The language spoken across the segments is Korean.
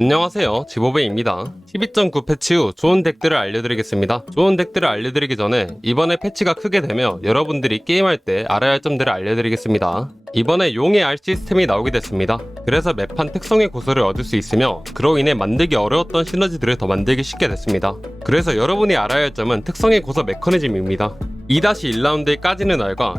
안녕하세요. 지보배입니다. 12.9 패치 후 좋은 덱들을 알려드리겠습니다. 좋은 덱들을 알려드리기 전에 이번에 패치가 크게 되며 여러분들이 게임할 때 알아야 할 점들을 알려드리겠습니다. 이번에 용의 알 시스템이 나오게 됐습니다. 그래서 매판 특성의 고소를 얻을 수 있으며 그로 인해 만들기 어려웠던 시너지들을 더 만들기 쉽게 됐습니다. 그래서 여러분이 알아야 할 점은 특성의 고소 메커니즘입니다. 2-1라운드에 까지는 알과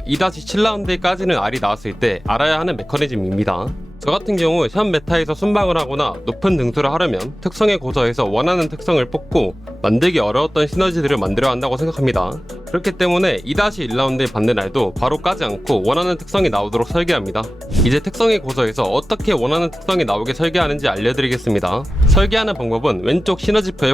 2-7라운드에 까지는 알이 나왔을 때 알아야 하는 메커니즘입니다 저 같은 경우 현 메타에서 순방을 하거나 높은 등수를 하려면 특성의 고서에서 원하는 특성을 뽑고 만들기 어려웠던 시너지들을 만들어야 한다고 생각합니다. 그렇기 때문에 2-1라운드에 받는 알도 바로 까지 않고 원하는 특성이 나오도록 설계합니다. 이제 특성의 고서에서 어떻게 원하는 특성이 나오게 설계하는지 알려드리겠습니다. 설계하는 방법은 왼쪽 시너지표에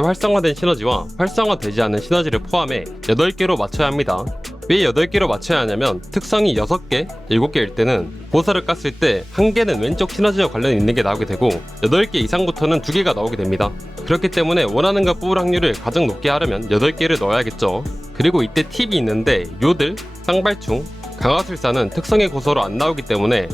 활성화된 시너지와 활성화되지 않은 시너지를 포함해 8개로 맞춰야 합니다. 왜 8개로 맞춰야 하냐면 특성이 6개, 7개일 때는 보사를 깠을 때 한 개는 왼쪽 시너지와 관련 있는 게 나오게 되고 8개 이상부터는 2개가 나오게 됩니다. 그렇기 때문에 원하는 것 뽑을 확률을 가장 높게 하려면 8개를 넣어야겠죠. 그리고 이때 팁이 있는데 요들, 쌍발충, 강화술사는 특성의 고서로 안 나오기 때문에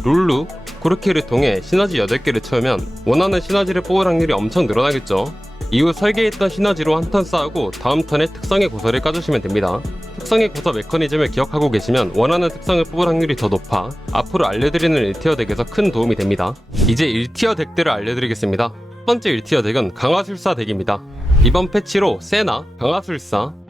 룰루, 코르키를 통해 시너지 8개를 채우면 원하는 시너지를 뽑을 확률이 엄청 늘어나겠죠. 이후 설계했던 시너지로 한 턴 쌓고 다음 턴에 특성의 고서를 까주시면 됩니다. 특성의 고서 메커니즘을 기억하고 계시면 원하는 특성을 뽑을 확률이 더 높아 앞으로 알려드리는 1티어 덱에서 큰 도움이 됩니다. 이제 1티어 덱들을 알려드리겠습니다. 첫 번째 1티어 덱은 강화술사 덱입니다. 이번 패치로 세나, 강화술사,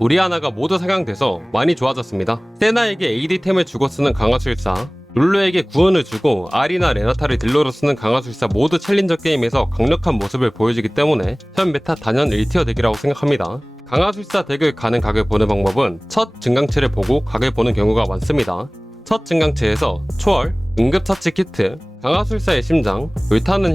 우리아나가 모두 상향돼서 많이 좋아졌습니다. 세나에게 AD템을 주고 쓰는 강화술사, 룰루에게 구원을 주고 아리나 레나타를 딜러로 쓰는 강화술사 모두 챌린저 게임에서 강력한 모습을 보여주기 때문에 현 메타 단연 1티어 덱이라고 생각합니다. 강화술사 덱을 가는 각을 보는 방법은 첫 증강체를 보고 각을 보는 경우가 많습니다. 첫 증강체에서 초월, 응급처치 키트, 강화술사의 심장, 불타는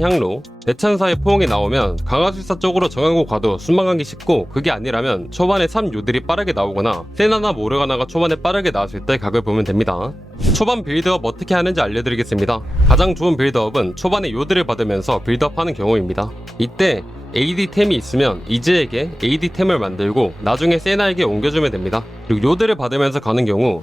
향로, 대천사의 포옹이 나오면 강화술사 쪽으로 정하고 가도 순방하기 쉽고 그게 아니라면 초반에 3요들이 빠르게 나오거나 세나나 모르가나가 초반에 빠르게 나왔을 때 각을 보면 됩니다. 초반 빌드업 어떻게 하는지 알려드리겠습니다. 가장 좋은 빌드업은 초반에 요들을 받으면서 빌드업하는 경우입니다. 이때 AD템이 있으면 이즈에게 AD템을 만들고 나중에 세나에게 옮겨주면 됩니다. 그리고 요들을 받으면서 가는 경우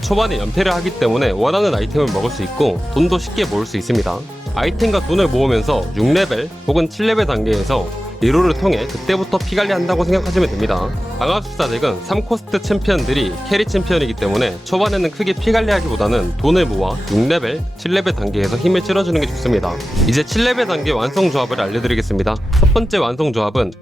초반에 연패를 하기 때문에 원하는 아이템을 먹을 수 있고 돈도 쉽게 모을 수 있습니다. 아이템과 돈을 모으면서 6레벨 혹은 7레벨 단계에서 리로를 통해 그때부터 피관리 한다고 생각하시면 됩니다. 방아술사 덱은 3코스트 챔피언들이 캐리 챔피언이기 때문에 초반에는 크게 피관리하기보다는 돈을 모아 6레벨, 7레벨 단계에서 힘을 실어주는 게 좋습니다. 이제 7레벨 단계 완성 조합을 알려드리겠습니다. 첫 번째 완성 조합은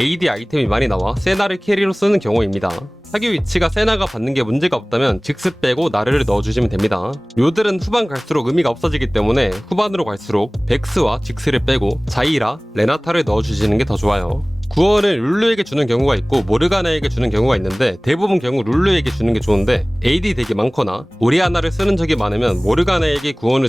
AD 아이템이 많이 나와 세나를 캐리로 쓰는 경우입니다. 사기 위치가 세나가 받는 게 문제가 없다면 직스 빼고 나르를 넣어주시면 됩니다. 요들은 후반 갈수록 의미가 없어지기 때문에 후반으로 갈수록 백스와 직스를 빼고 자이라, 레나타를 넣어주시는 게 더 좋아요. 구원을 룰루에게 주는 경우가 있고 모르가나에게 주는 경우가 있는데 대부분 경우 룰루에게 주는 게 좋은데 AD 되게 많거나 오리아나를 쓰는 적이 많으면 모르가나에게 구원을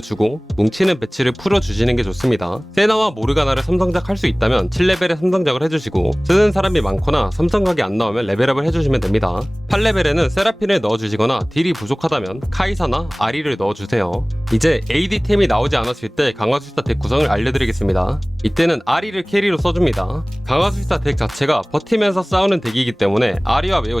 주고 뭉치는 배치를 풀어주시는 게 좋습니다. 세나와 모르가나를 삼성작 할 수 있다면 7레벨에 삼성작을 해주시고 쓰는 사람이 많거나 삼성각이 안 나오면 레벨업을 해주시면 됩니다. 8레벨에는 세라핀을 넣어주시거나 딜이 부족하다면 카이사나 아리를 넣어주세요. 이제 AD템이 나오지 않았을 때 강화술사 덱 구성을 알려드리겠습니다. 이때는 아리를 캐리로 써줍니다. 강화술사 덱 자체가 버티면서 싸우는 덱이기 때문에 아리와 매우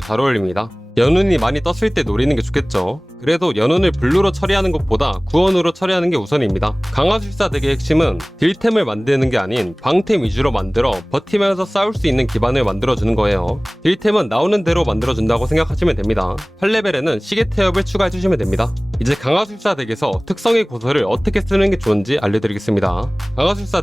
잘 어울립니다. 연운이 많이 떴을 때 노리는 게 좋겠죠. 그래도 연운을 블루로 처리하는 것보다 구원으로 처리하는 게 우선입니다. 강화술사 덱의 핵심은 딜템을 만드는 게 아닌 방템 위주로 만들어 버티면서 싸울 수 있는 기반을 만들어주는 거예요. 딜템은 나오는 대로 만들어준다고 생각하시면 됩니다. 8레벨에는 시계 태엽을 추가해주시면 됩니다. 이제 강화술사 덱에서 특성의 고서를 어떻게 쓰는 게 좋은지 알려드리겠습니다. 강화술사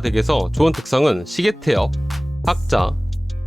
덱에서 좋은 특성은 시계 태엽, 학자,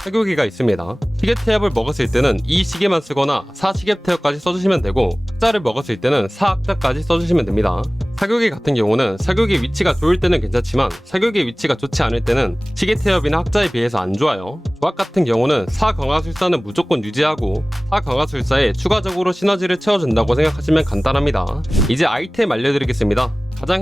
사교기가 있습니다. 시계 태엽을 먹었을 때는 이 시계만 쓰거나 사시계 태엽까지 써주시면 되고 학자를 먹었을 때는 사학자까지 써주시면 됩니다. 사교기 같은 경우는 사교기 위치가 좋을 때는 괜찮지만 사교기 위치가 좋지 않을 때는 시계 태엽이나 학자에 비해서 안 좋아요. 조합 같은 경우는 사강화술사는 무조건 유지하고 사강화술사에 추가적으로 시너지를 채워준다고 생각하시면 간단합니다. 이제 아이템 알려드리겠습니다. 가장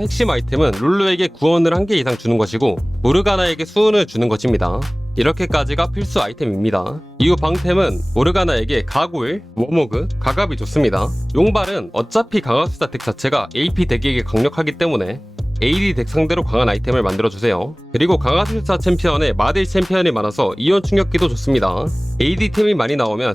핵심 아이템은 룰루에게 구원을 한 개 이상 주는 것이고 모르가나에게 수은을 주는 것입니다. 이렇게까지가 필수 아이템입니다. 이후 방템은 모르가나에게 가구일, 워모그, 가갑이 좋습니다. 용발은 어차피 강화수사 덱 자체가 AP 덱에게 강력하기 때문에 AD 덱 상대로 강한 아이템을 만들어주세요. 그리고 강화술사 챔피언에 마딜 챔피언이 많아서 이온 충격기도 좋습니다. AD 템이 많이 나오면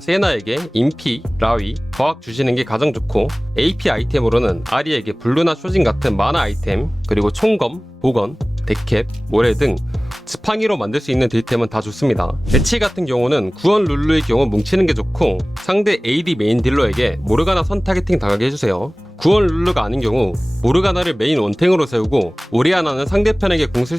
세나에게 인피, 라위, 과학 주시는 게 가장 좋고 AP 아이템으로는 아리에게 블루나 쇼진 같은 만화 아이템 그리고 총검, 보건, 데캡, 모래 등 지팡이로 만들 수 있는 딜템은 다 좋습니다. 배치 같은 경우는 구원 룰루의 경우 뭉치는 게 좋고 상대 AD 메인 딜러에게 모르가나 선 타겟팅 당하게 해주세요. 구원 룰루가 아닌 경우 모르가나를 메인 원탱으로 세우고 오리아나는 상대편에게 공 쓸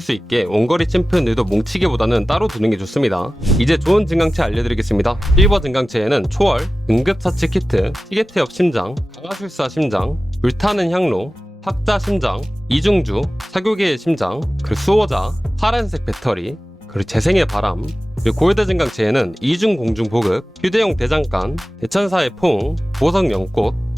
수 있게 원거리 챔피언들도 뭉치기보다는 따로 두는 게 좋습니다. 이제 좋은 증강체 알려드리겠습니다. 실버 증강체에는 초월, 응급처치 키트, 시계태엽 심장, 강화술사 심장, 불타는 향로, 학자 심장, 이중주, 사교계의 심장, 그리고 수호자, 파란색 배터리, 그리고 재생의 바람, 그리고 골드 증강체에는 이중 공중 보급, 휴대용 대장간, 대천사의 포옹, 보석 연꽃,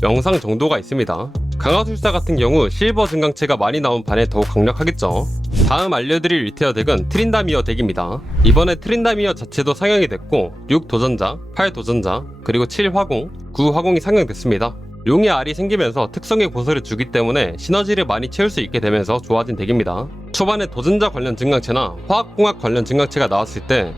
영상 정도가 있습니다. 강화술사 같은 경우 실버 증강체가 많이 나온 반에 더욱 강력하겠죠. 다음 알려드릴 리테어 덱은 트린다미어 덱입니다. 이번에 트린다미어 자체도 상영이 됐고 6 도전자, 8 도전자, 그리고 7 화공, 9 화공이 상영됐습니다. 용의 알이 생기면서 특성의 고소를 주기 때문에 시너지를 많이 채울 수 있게 되면서 좋아진 덱입니다. 초반에 도전자 관련 증강체나 화학공학 관련 증강체가 나왔을 때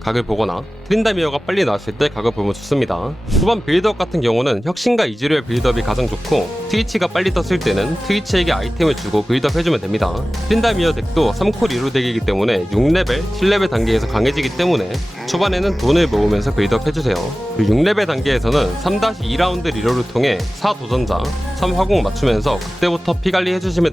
각을 보거나 트린다미어가 빨리 나왔을 때 각을 보면 좋습니다. 초반 빌드업 같은 경우는 혁신과 이즈리얼 빌드업이 가장 좋고 트위치가 빨리 떴을 때는 트위치에게 아이템을 주고 빌드업 해주면 됩니다. 트린다미어 덱도 3코 리로 덱이기 때문에 6레벨, 7레벨 단계에서 강해지기 때문에 초반에는 돈을 모으면서 빌드업 해주세요. 그리고 6레벨 단계에서는 3-2라운드 리로를 통해 4도전자, 3화공 맞추면서 그때부터 피 관리 해주시면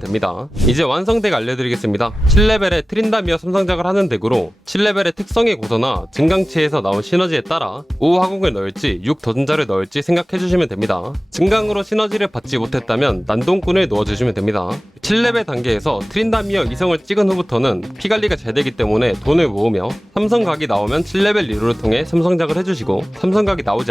됩니다. 이제 완성덱 알려드리겠습니다. 7레벨의 트린다미어 삼성작을 하는 덱으로 7레벨의 특성의 고서나 증강체에서 나온 시너지에 따라 5화공을 넣을지 6도전자를 넣을지 생각해주시면 됩니다. 증강으로 시너지를 받지 못했다면 난동꾼을 넣어주시면 됩니다. 7레벨 단계에서 트린다미어 이성을 찍은 후부터는 피 관리가 잘 되기 때문에 돈을 모으며 삼성각이 나오면 7레벨 리로를 통해 삼성작을 해주시고 삼성각이 나오지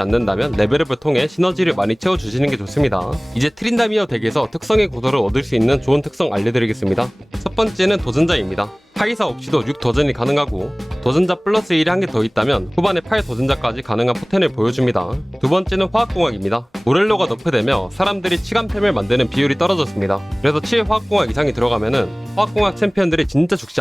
않는다면 레벨업을 통해 시너지를 많이 채워주시는 게 좋습니다. 이제 트린다미어 덱에서 특성의 고도를 얻을 수 있는 좋은 특성 알려드리겠습니다. 첫 번째는 도전 자입니다. 카이사 없이도 6 도전이 가능하고 도전자 플러스 1이 한 개 더 있다면 후반에 8 도전자까지 가능한 포텐을 보여줍니다. 두 번째는 화학공학입니다. 모렐로가 너프되며 사람들이 치감템을 만드는 비율이 떨어졌습니다. 그래서 7 화학공학 이상이 들어가면은 화학공학 챔피언들이 진짜 죽지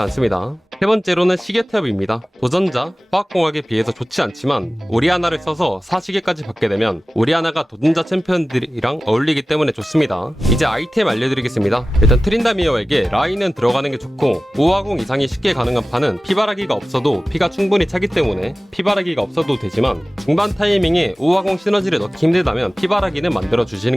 않습니다. 세 번째로는 시계탑입니다. 도전자, 화학공학에 비해서 좋지 않지만 오리아나를 써서 4시계까지 받게 되면 오리아나가 도전자 챔피언들이랑 어울리기 때문에 좋습니다. 이제 아이템 알려드리겠습니다. 일단 트린다미어에게 라인은 들어가는 게 좋고 5화공 이상이 쉽게 가능한 판은 피바라기가 없어도 피가 충분히 차기 때문에 피바라기가 없어도 되지만 중반 타이밍에 5화공 시너지를 넣기 힘들다면 피바라기는 만들어 주시는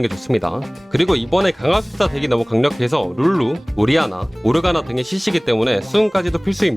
게 좋습니다. 그리고 이번에 강화술사 덱이 너무 강력해서 룰루, 오리아나, 오르가나 등의 CC기 때문에 수은까지도 필수입니다.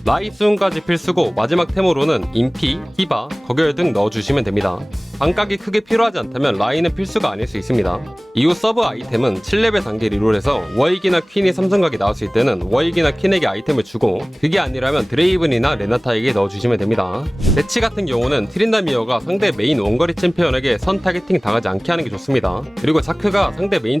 라이 수은까지 필수고 마지막 템으로는 인피, 히바, 거결 등 넣어주시면 됩니다. 반각이 크게 필요하지 않다면 라인은 필수가 아닐 수 있습니다. 이후 서브 아이템은 7레벨 단계 리롤에서 워익이나 퀸이 삼성각이 나왔을 때는 워익이나 퀸에게 아이템을 주고 그게 아니라면 드레이븐이나 레나타에게 넣어주시면 됩니다. 배치 같은 경우는 트린다미어가 상대 메인 원거리 챔피언에게 선 타겟팅 당하지 않게 하는 게 좋습니다. 그리고 자크가 상대 메인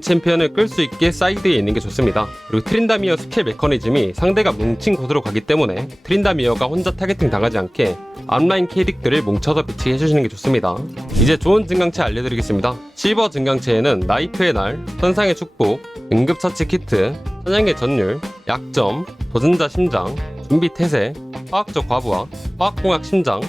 챔피언을 끌 수 있게 사이드에 있는 게 좋습니다. 그리고 트린다미어 스킬 메커니즘이 상대가 뭉친 곳으로 가기 때문에 트린다미어가 혼자 타겟팅 당하지 않게 앞라인 캐릭들을 뭉쳐서 배치해 주시는 게 좋습니다. 이제 좋은 증강체 알려드리겠습니다. 실버 증강체에는 나이프의 날, 선상의 축복, 응급처치 키트, 사냥의 전율, 약점, 도전자 심장, 준비 태세, 화학적 과부하, 화학공학 심장,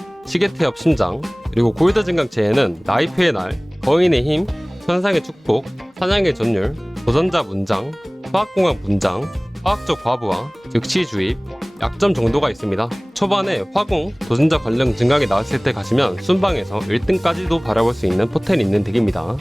시계태엽 심장, 그리고 골드 증강체에는 나이프의 날, 거인의 힘, 천상의 축복, 사냥의 전율, 도전자 문장, 화학공학 문장, 화학적 과부하, 즉시 주입, 약점 정도가 있습니다. 초반에 화공, 도전자 관련 증강이 나왔을 때 가시면 순방에서 1등까지도 바라볼 수 있는 포텐이 있는 덱입니다.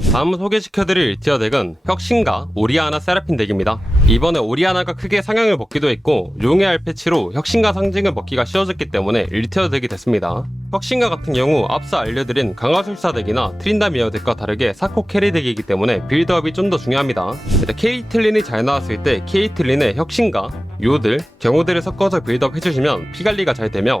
다음 소개시켜드릴 1티어 덱은 혁신가 오리아나 세라핀 덱입니다. 이번에 오리아나가 크게 상향을 먹기도 했고 용의 알 패치로 혁신가 상징을 먹기가 쉬워졌기 때문에 1티어 덱이 됐습니다. 혁신가 같은 경우 앞서 알려드린 강화술사 덱이나 트린다미어 덱과 다르게 사코 캐리 덱이기 때문에 빌드업이 좀 더 중요합니다. 케이틀린이 잘 나왔을 때 케이틀린의 혁신가, 요들, 경우들을 섞어서 빌드업 해주시면 피관리가 잘 되며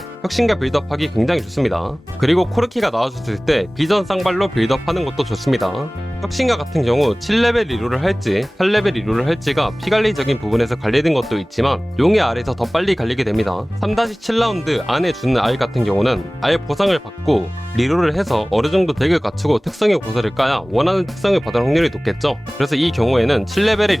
혁신가 빌드업하기 굉장히 좋습니다. 그리고 코르키가 나와줬을 때 비전 쌍발로 빌드업하는 것도 좋습니다. 혁신가 같은 경우 7레벨 리로를 할지 8레벨 리로를 할지가 피관리적인 부분에서 관리된 것도 있지만 용의 알에서 더 빨리 갈리게 됩니다. 3-7라운드 안에 주는 알 같은 경우는 알 보상을 받고 리로를 해서 어느 정도 덱을 갖추고 특성의 고서를 까야 원하는 특성을 받을 확률이 높겠죠. 그래서 이 경우에는 7레벨의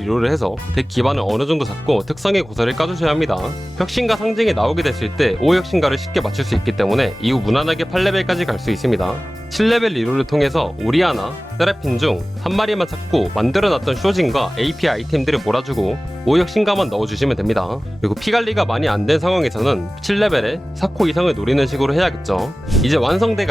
리로를 해서 덱 기반을 어느 정도 잡고 특성의 고서를 까주셔야 합니다. 혁신가 상징이 나오게 됐을 때 5혁신가를 쉽게 맞출 수 있기 때문에 이후 무난하게 8레벨까지 갈 수 있습니다. 7레벨 리로를 통해서 오리아나, 세라핀 중중 한 마리만 찾고 만들어놨던 쇼진과 AP 아이템들을 몰아주고 오역 신가만 넣어주시면 됩니다. 그리고 피 관리가 많이 안 된 상황에서는 7레벨에 4코 이상을 노리는 식으로 해야겠죠. 이제 완성덱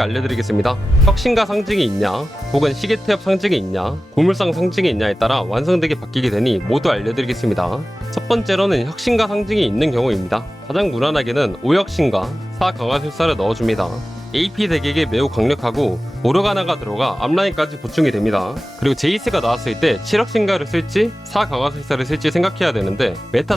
알려드리겠습니다. 혁신가 상징이 있냐, 혹은 시계태엽 상징이 있냐, 고물상 상징이 있냐에 따라 완성덱이 바뀌게 되니 모두 알려드리겠습니다. 첫 번째로는 혁신가 상징이 있는 경우입니다. 가장 무난하게는 오혁신가, 4강화술사를 넣어줍니다. AP 덱에게 매우 강력하고 모르가나가 들어가 앞라인까지 보충이 됩니다. 그리고 제이스가 나왔을 때 7혁 신가를 쓸지 4강화술사를 쓸지 생각해야 되는데 메타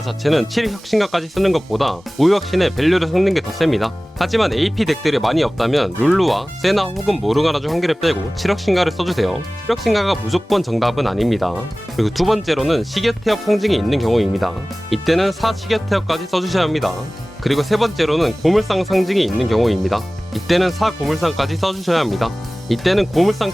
자체는 7혁 신가까지 쓰는 것보다 5혁 신의 밸류를 섞는 게 더 셉니다. 하지만 AP 덱들이 많이 없다면 룰루와 세나 혹은 모르가나 중 한 개를 빼고 7혁 신가를 써주세요. 7혁 신가가 무조건 정답은 아닙니다. 그리고 두 번째로는 시계태엽 상징이 있는 경우입니다. 이때는 4 시계태엽까지 써주셔야 합니다. 그리고 세 번째로는 고물상 상징이 있는 경우입니다. 이때는 4 고물상까지 써주셔야 합니다. 이때는 고물상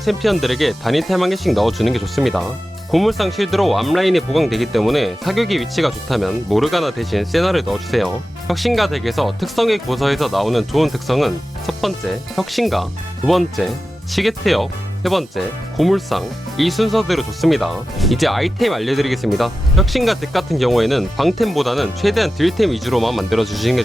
챔피언들에게 단일템 한 개씩 넣어주는 게 좋습니다. 고물상 쉴드로 앞라인이 보강되기 때문에 사격의 위치가 좋다면 모르가나 대신 세나를 넣어주세요. 혁신가 덱에서 특성의 고서에서 나오는 좋은 특성은 첫 번째 혁신가, 두 번째 시계태엽, 세 번째 고물상 이 순서대로 좋습니다. 이제 아이템 알려드리겠습니다. 혁신가 덱 같은 경우에는 방템보다는 최대한 딜템 위주로만 만들어 주시는 게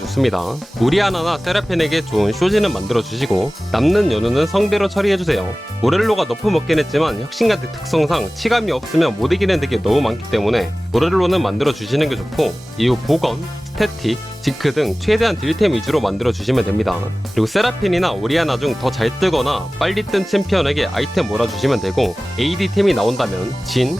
좋습니다. 우리아나나 세라펜에게 좋은 쇼진은 만들어 주시고 남는 연우는 성대로 처리해 주세요. 모렐로가 너프 먹긴 했지만 혁신가 덱 특성상 치감이 없으면 못 이기는 덱이 너무 많기 때문에 모렐로는 만들어 주시는 게 좋고 이후 보건, 스태틱, 지크 등 최대한 딜템 위주로 만들어 주시면 됩니다. 그리고 세라핀이나 오리아나 중 더 잘 뜨거나 빨리 뜬 챔피언에게 아이템 몰아주시면 되고 AD템이 나온다면 진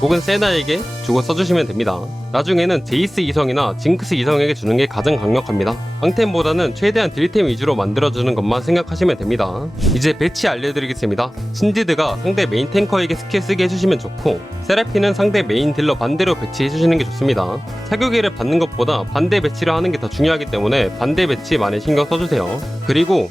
혹은 세나에게 주고 써주시면 됩니다. 나중에는 제이스 이성이나 징크스 이성에게 주는 게 가장 강력합니다. 방템보다는 최대한 딜템 위주로 만들어주는 것만 생각하시면 됩니다. 이제 배치 알려드리겠습니다. 신지드가 상대 메인 탱커에게 스킬 쓰게 해주시면 좋고 세라핀은 상대 메인 딜러 반대로 배치해주시는 게 좋습니다. 사교기를 받는 것보다 반대 배치를 하는 게 더 중요하기 때문에 반대 배치 많이 신경 써주세요. 그리고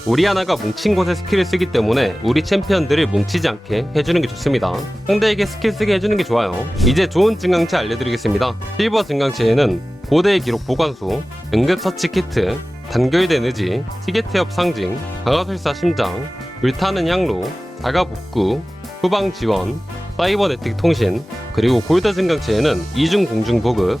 오리아나가 뭉친 곳에 스킬을 쓰기 때문에 우리 챔피언들을 뭉치지 않게 해주는 게 좋습니다. 상대에게 스킬 쓰게 해주는 게 좋아요. 이제 좋은 증강체 알려드리겠습니다. 실버 증강체에는 고대의 기록 보관소, 응급처치 키트, 단결된 의지, 시계태엽 상징, 강화술사 심장, 불타는 향로, 자가 복구, 후방 지원, 사이버네틱 통신, 그리고 골드 증강체에는 이중 공중 보급,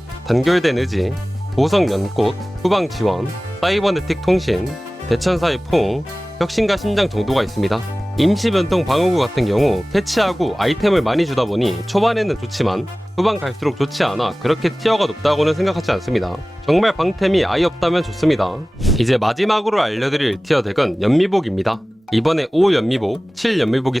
단결된 의지, 보석 연꽃, 후방 지원, 사이버네틱 통신, 대천사의 풍, 혁신과 심장 정도가 있습니다. 임시 변통 방어구 같은 경우 패치하고 아이템을 많이 주다 보니 초반에는 좋지만 후반 갈수록 좋지 않아 그렇게 티어가 높다고는 생각하지 않습니다. 정말 방템이 아예 없다면 좋습니다. 이제 마지막으로 알려드릴 티어 덱은 연미복입니다. 이번에 5 연미복, 7 연미복이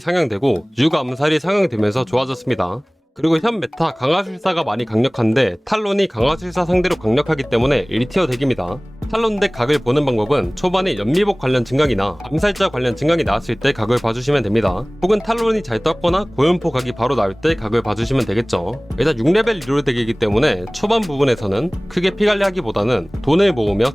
상향되고 6 암살이 상향되면서 좋아졌습니다. 그리고 현 메타 강화술사가 많이 강력한데 탈론이 강화술사 상대로 강력하기 때문에 1티어 덱입니다. 탈론 덱 각을 보는 방법은 초반에 연미복 관련 증강이나 암살자 관련 증강이 나왔을 때 각을 봐주시면 됩니다. 혹은 탈론이 잘 떴거나 고연포 각이 바로 나올 때 각을 봐주시면 되겠죠. 일단 6레벨 리롤 덱이기 때문에 초반 부분에서는 크게 피관리하기보다는 돈을 모으며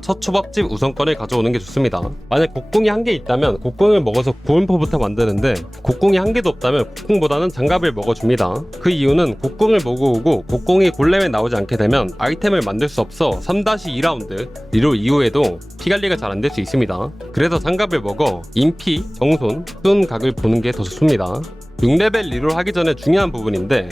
첫 초밥집 우선권을 가져오는 게 좋습니다. 만약 곡궁이 한 개 있다면 곡궁을 먹어서 고연포부터 만드는데 곡궁이 한 개도 없다면 곡궁보다는 장갑을 먹어줍니다. 그 이유 는 곡궁을 먹어오고 곡궁이 골렘에 나오지 않게 되면 아이템을 만들 수 없어 3-2라운드 리롤 이후에도 피관리가 잘 안 될 수 있습니다. 그래서 장갑을 먹어 인피, 정손, 순 각을 보는 게 더 좋습니다. 6레벨 리롤 하기 전에 중요한 부분인데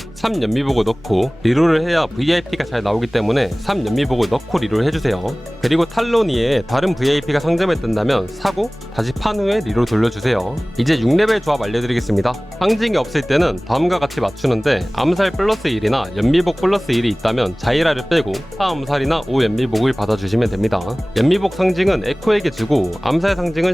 3연미복을 넣고 리롤을 해야 VIP가 잘 나오기 때문에 3연미복을 넣고 리롤 해주세요. 그리고 탈로니에 다른 VIP가 상점에 뜬다면 사고 다시 판 후에 리롤 돌려주세요. 이제 6레벨 조합 알려드리겠습니다. 상징이 없을 때는 다음과 같이 맞추는데 암살 플러스 1이나 연미복 플러스 1이 있다면 자이라를 빼고 4암살이나 5연미복을 받아주시면 됩니다. 연미복 상징은 에코에게 주고 암살 상징은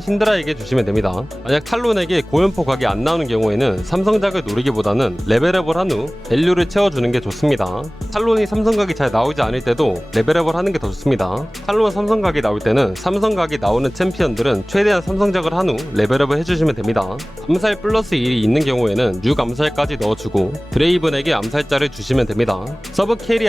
신드라에게 주시면 됩니다. 만약 탈론에게 고연포 각이 안 나오는 경우에는 삼성작을 노리기보다는 레벨업을 한 후 밸류를 채워주는 게 좋습니다. 탈론이 삼성각이 잘 나오지 않을 때도 레벨업을 하는 게 더 좋습니다. 탈론 삼성각이 나올 때는 삼성각이 나오는 챔피언들은 최대한 삼성작을 한 후 레벨업을 해주시면 됩니다. 암살 플러스 1이 있는 경우에는 6 암살까지 넣어주고 드레이븐에게 암살자를 주시면 됩니다. 서브 캐리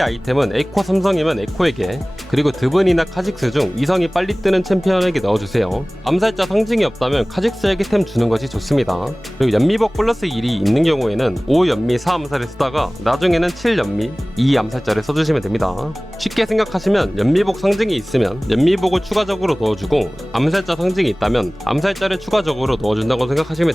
아이템은 에코 삼성이면 에코에게 그리고 드분이나 카직스 중 이성이 빨리 뜨는 챔피언에게 넣어주세요. 암살자 상징이 없다면 카직스에게 템 주는 것이 좋습니다. 그리고 연미복 플러스 1이 있는 경우에는 5 연미 4 암살을 쓰다가 나중에는 7 연미 2 암살자를 써주시면 됩니다. 쉽게 생각하시면 연미복 상징이 있으면 연미복을 추가적으로 넣어주고 암살자 상징이 있다면 암살자를 추가적으로 넣어준다고 생각하시면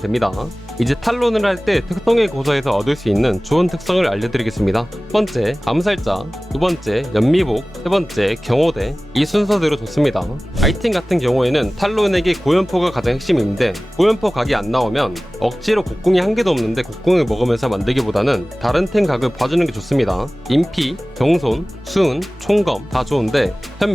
됩니다. 이제 탈론을 할 때 특성의 고서에서 얻을 수 있는 좋은 특성을 알려드리겠습니다. 첫 번째 암살자, 두 번째 연미복, 세 번째 경호대 이 순서대로 좋습니다. 아이템 같은 경우에는 탈론에게 고연포가 가장 핵심인데 고연포 각이 안 나오면 억지로 곡궁이 한 개도 없는 데 곡궁을 먹으면서 만들기보다는 다른 템 각을 봐주는 게 좋습니다. 인피, 경손, 수은, 총검 다 좋은데 현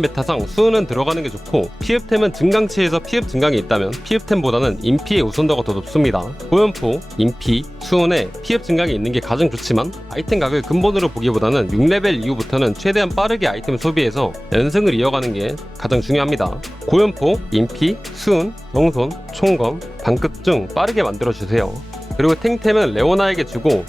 메타상 수은은 들어가는 게 좋고 피읍템은 증강치에서 피읍 증강이 있다면 피읍템보다는 인피의 우선도가 더 높습니다. 고연포, 인피, 수은에 피읍 증강이 있는 게 가장 좋지만 아이템 각을 근본으로 보기보다는 6레벨 이후부터는 최대한 빠르게 아이템 소비해서 연승을 이어가는 게 가장 중요합니다. 고연포, 인피, 수은, 경손, 총검, 방끝 중 빠르게 만들어주세요. 그리고 탱템은 레오나에게 주고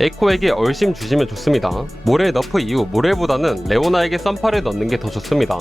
에코에게 얼심 주시면 좋습니다. 모렐 너프 이후 모렐보다는 레오나에게 썬파를 넣는 게 더 좋습니다.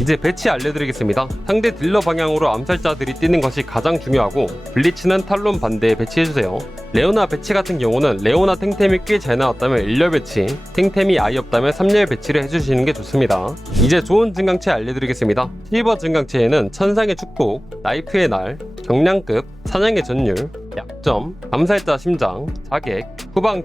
이제 배치 알려드리겠습니다. 상대 딜러 방향으로 암살자들이 뛰는 것이 가장 중요하고 블리츠는 탈론 반대에 배치해주세요. 레오나 배치 같은 경우는 레오나 탱템이 꽤 잘 나왔다면 1열 배치, 탱템이 아예 없다면 3열 배치를 해주시는 게 좋습니다. 이제 좋은 증강체 알려드리겠습니다. 실버 증강체에는 천상의 축복, 나이프의 날, 경량급, 사냥의 전율, 약점, 암살자 심장, 자객, 후방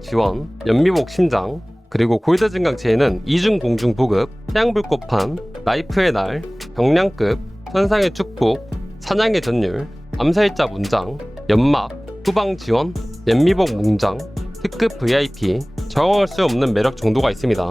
지원, 연미복 심장, 그리고 골드 증강 체에는 이중 공중 보급, 태양불꽃판, 나이프의 날, 경량급, 천상의 축복, 사냥의 전율, 암살자 문장, 연막, 후방 지원, 연미복 뭉장, 특급 VIP, 저항할 수 없는 매력 정도가 있습니다.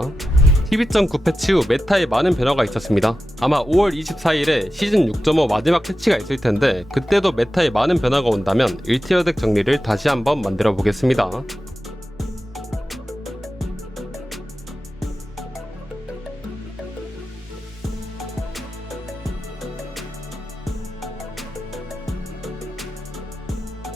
12.9 패치 후 메타에 많은 변화가 있었습니다. 아마 5월 24일에 시즌 6.5 마지막 패치가 있을 텐데 그때도 메타에 많은 변화가 온다면 1티어 덱 정리를 다시 한번 만들어 보겠습니다.